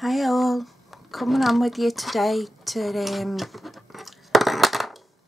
Hi all, coming on with you today to, um,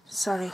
sorry,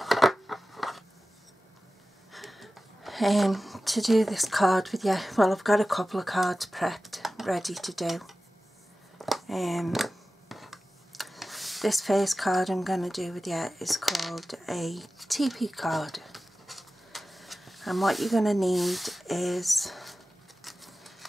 um, to do this card with you. Well, I've got a couple of cards prepped, ready to do. Um, this first card I'm going to do with you is called a TP card. And what you're going to need is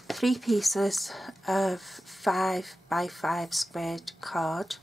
three pieces of 5 by 5 squared card.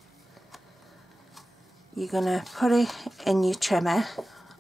You're going to put it in your trimmer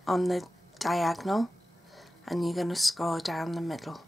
on the diagonal and you're going to score down the middle.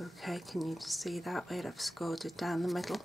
Okay, can you see that where I've scored it down the middle?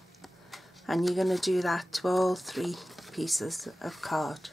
And you're going to do that to all three pieces of card.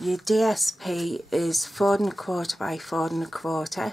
Your DSP is four and a quarter by four and a quarter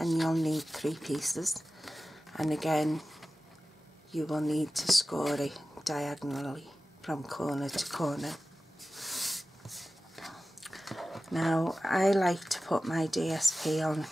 and you'll need three pieces and again you will need to score it diagonally from corner to corner. Now I like to put my DSP on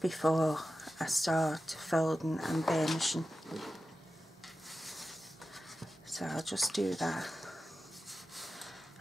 before I start folding and burnishing so I'll just do that.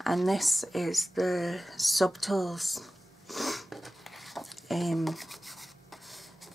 And this is the Subtles um,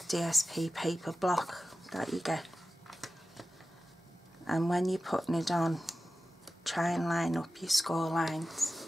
DSP paper block that you get and when you're putting it on try and line up your score lines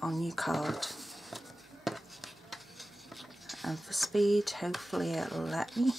on your card. And for speed hopefully it'll let me.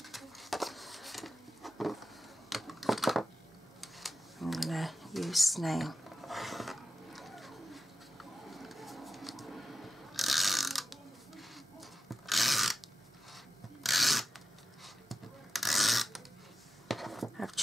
I'm going to use snail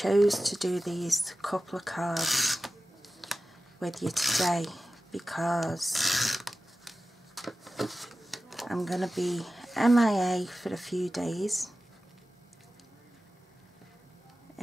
chose to do these couple of cards with you today because I'm going to be MIA for a few days.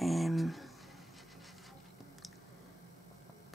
Um,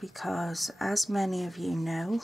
because as many of you know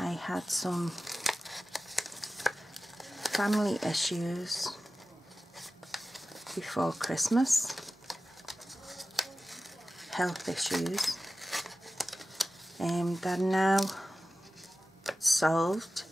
I had some family issues before Christmas, health issues, um, they're now solved,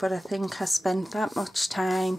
but I think I spent that much time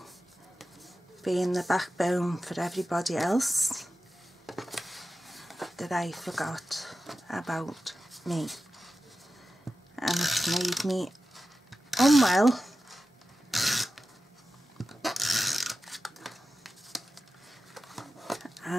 being the backbone for everybody else that I forgot about me. And it's made me unwell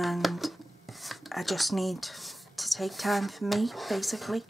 and I just need to take time for me basically.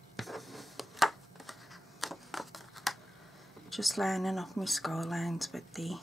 Just lining up my score lines with the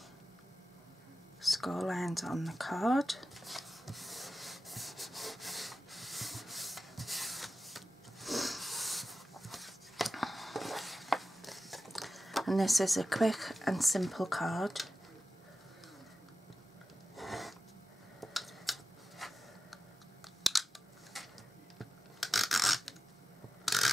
score lines on the card. And this is a quick and simple card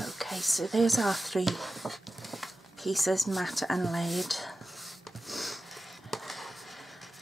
Okay, so there's our three pieces matte and laid.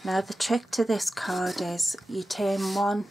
Now the trick to this card is you turn one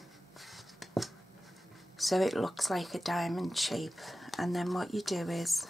so it looks like a diamond shape and then what you do is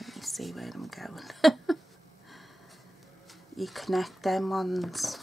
let me see where I'm going you connect them ones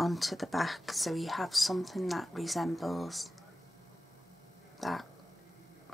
onto the back so you have something that resembles that.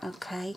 Okay.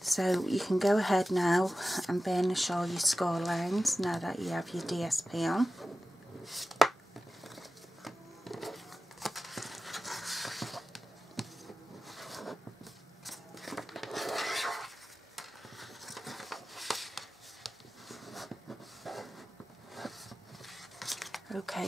So you can go ahead now and burnish all your score lines now that you have your DSP on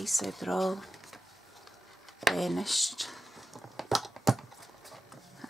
So they're all burnished.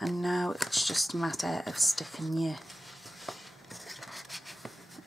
and now it's just a matter of sticking your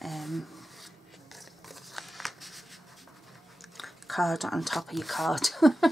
um, card on top of your card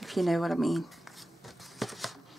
if you know what I mean.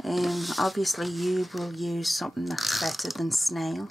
Um, obviously you will use something that's better than snail.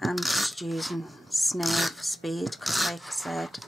I'm just using snail for speed because like I said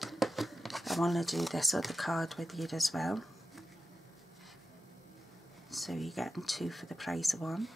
I want to do this other card with you as well. So you're getting two for the price of one.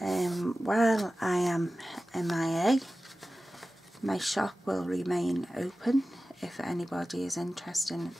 Um, while I am MIA my shop will remain open if anybody is interested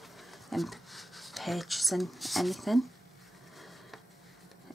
in purchasing anything.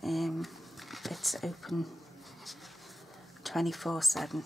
Um, it's open 24 7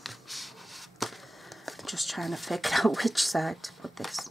just trying to figure out which side to put this.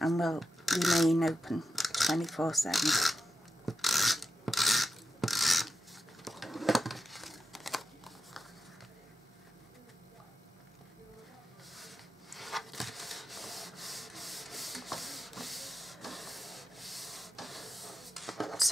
And will remain open 24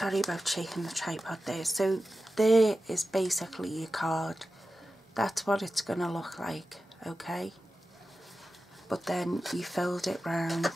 sorry about shaking the tripod there. So there is basically your card. That's what it's going to look like, okay? But then you fold it round.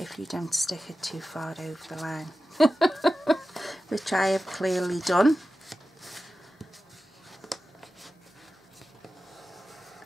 If you don't stick it too far over the line. Which I have clearly done.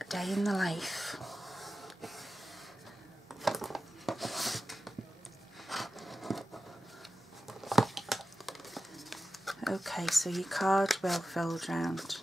A day in the life. Okay, so your card well fold round.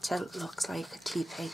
Till it looks like a teepee.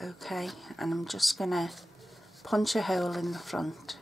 Okay, and I'm just going to punch a hole in the front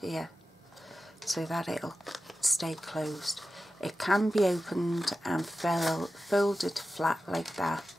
here so that it'll stay closed. It can be opened and folded flat like that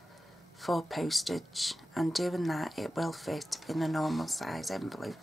for postage and doing that it will fit in a normal size envelope.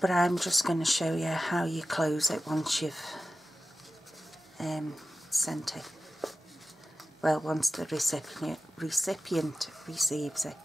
But I'm just going to show you how you close it once you've um, sent it. Well once the recipient, recipient receives it.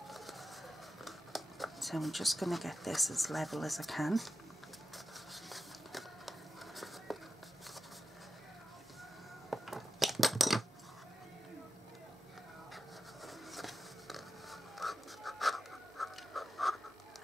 So I'm just going to get this as level as I can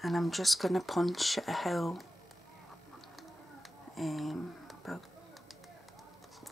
and I'm just going to punch a hole um, about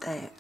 there.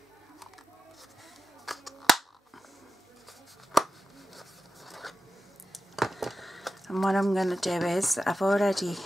And what I'm going to do is, I've already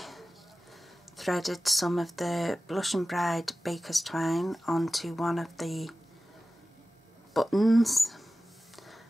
threaded some of the Blushing Bride Baker's Twine onto one of the buttons.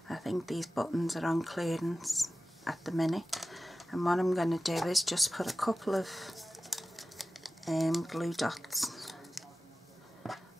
I think these buttons are on clearance at the minute and what I'm going to do is just put a couple of um, glue dots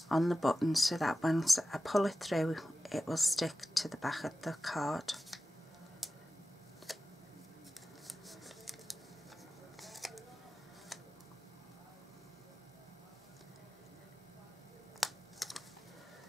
on the button so that once I pull it through it will stick to the back of the card.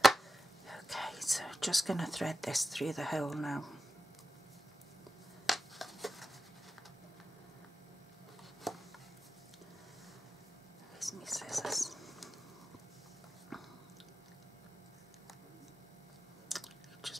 Okay, so just going to thread this through the hole now.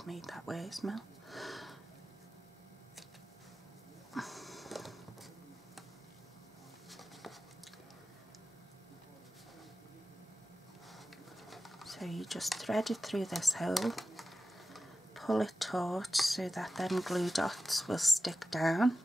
made that way smell. So you just thread it through this hole, pull it taut so that then glue dots will stick down.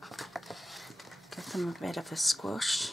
Give them a bit of a squash.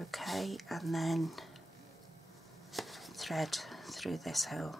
Okay, and then thread through this hole.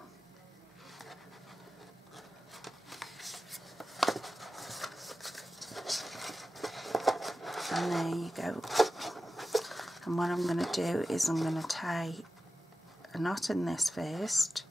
and there you go and what I'm going to do is I'm going to tie a knot in this first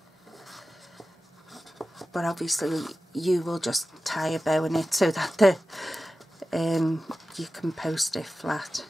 but obviously you will just tie a bow in it so that the um, you can post it flat.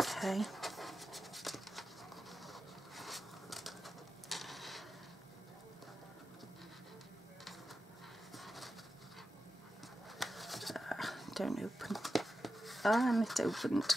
Okay. Ah, don't open. And it opened.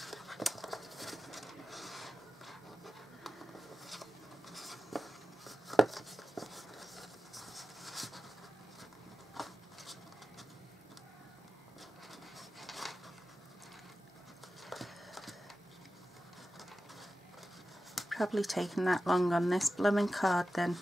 probably taken that long on this blooming card then.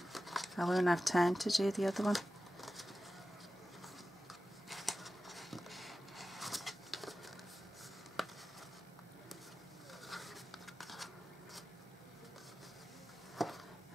I won't have time to do the other one.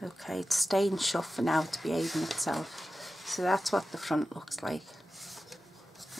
Okay, it's staying shut for now to behaving itself. So that's what the front looks like.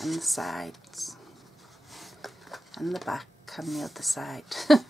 And the sides. And the back and the other side.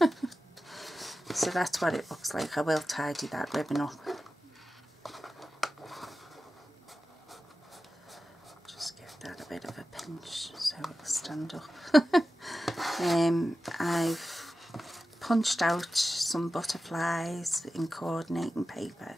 So that's what it looks like. I will tidy that ribbon up. Just give that a bit of a pinch so it'll stand up. um, I've punched out some butterflies in coordinating paper,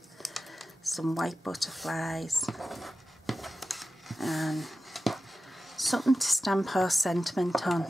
some white butterflies and something to stamp our sentiment on.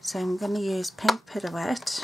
So I'm going to use pink pirouette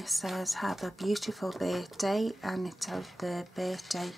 this says have a beautiful birthday and it's of the birthday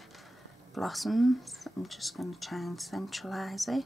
blossoms. I'm just going to try and centralise it.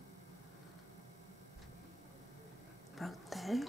About there.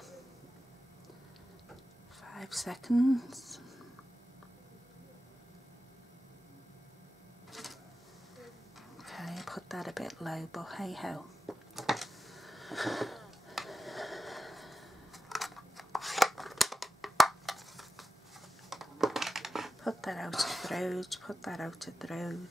Five seconds. Okay put that a bit low but hey ho put that put that out of the road,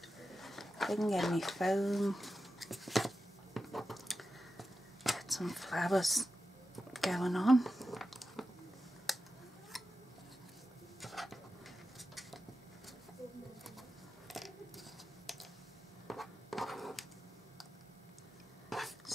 bring get my foam, get some flowers going on.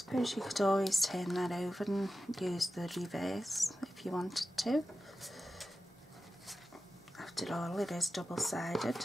suppose you could always turn that over and use the reverse if you wanted to after all it is double-sided.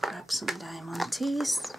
Grab some diamantes,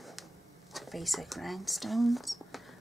basic rhinestones,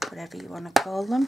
whatever you want to call them.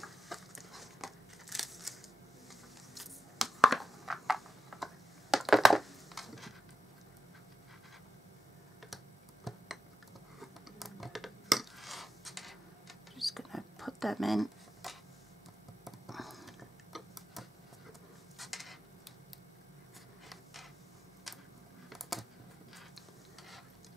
Them in.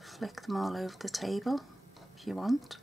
Flick them all over the table if you want.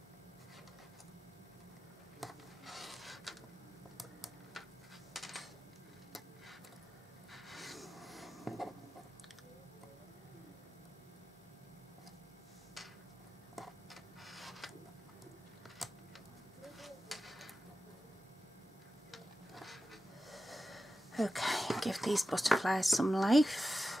Okay, give these butterflies some life.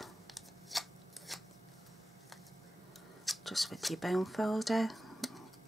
Just with your bone folder,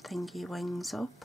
thingy wings up.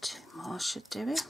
Two more should do it.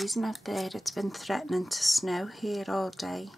Freezing out there. It's been threatening to snow here all day.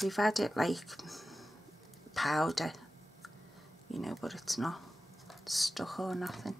We've had it like powder, you know, but it's not stuck or nothing.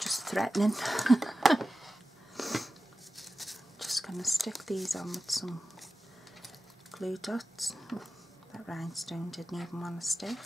Just threatening. Just going to stick these on with some glue dots. That rhinestone didn't even want to stick.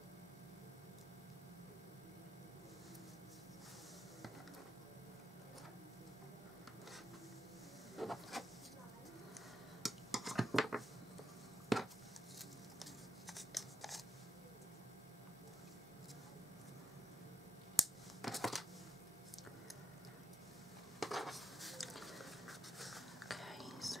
Okay, so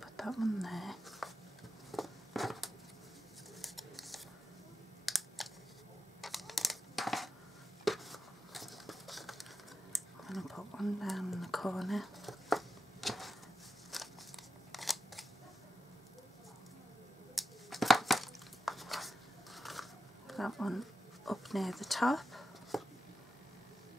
put that one there. I'm going to put one down in the corner. That one up near the top.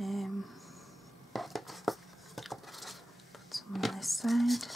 Um, Put some on this side.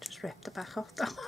Just rip the back off that one.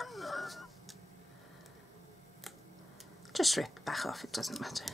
Just rip the back off, it doesn't matter.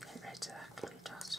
Get rid of that dot.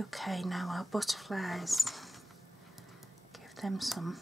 Okay, now our butterflies. Give them some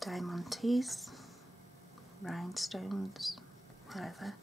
diamantes, rhinestones, whatever.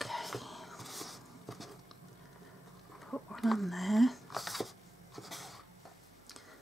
Okay. Put one on there.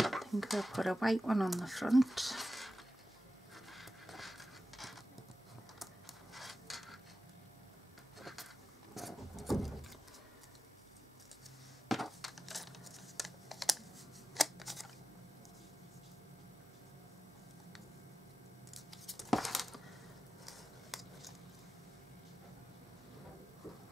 I think I'll put a white one on the front.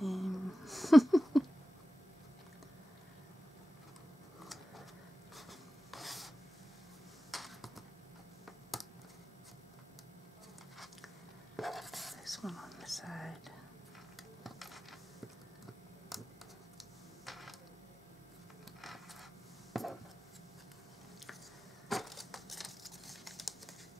Um, this one on the side.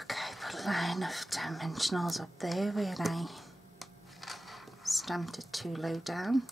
Okay, put a line of dimensionals up there where I stamped it too low down.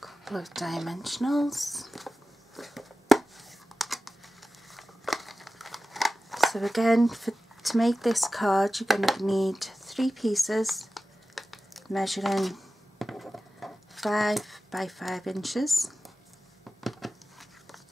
Couple of dimensionals. So again, for, to make this card, you're going to need three pieces measuring five by five inches.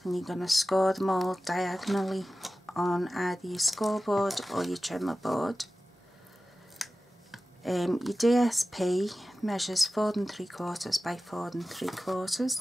And you're going to score them all diagonally on either your scoreboard or your trimmer board. Um, your DSP measures four and three quarters by four and three quarters.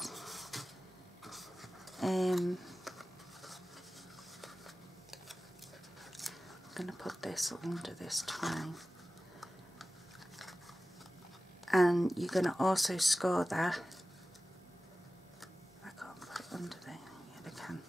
Um, I'm going to put this under this twine. And you're going to also score that. I can't put it under there. Yeah, I can.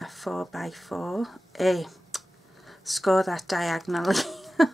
A 4 by 4 eh, score that diagonally.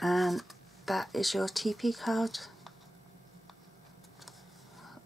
and that is your TP card.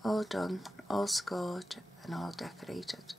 All done, all scored and all decorated.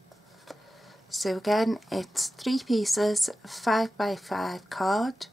So again, it's three pieces, five by five card,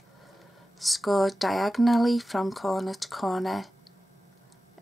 scored diagonally from corner to corner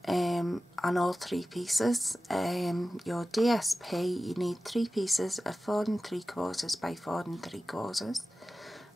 um, on all three pieces. Um, your DSP, you need three pieces of four and three quarters by four and three quarters.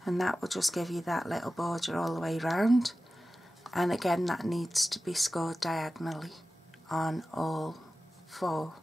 And that will just give you that little border all the way round. And again, that needs to be scored diagonally on all four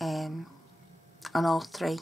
um, on all three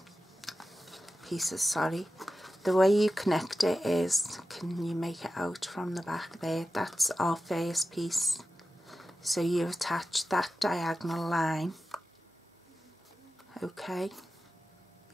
pieces, sorry. The way you connect it is, can you make it out from the back there? That's our first piece. So you attach that diagonal line, okay?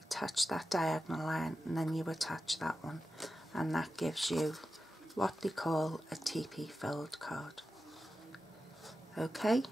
Attach that diagonal line and then you attach that one and that gives you what they call a TP filled card. Okay?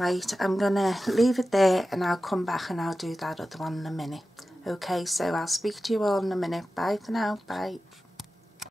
Right, I'm to leave it there and I'll come back and I'll do that other one in a minute. Okay, so I'll speak to you all in a minute. Bye for now. Bye.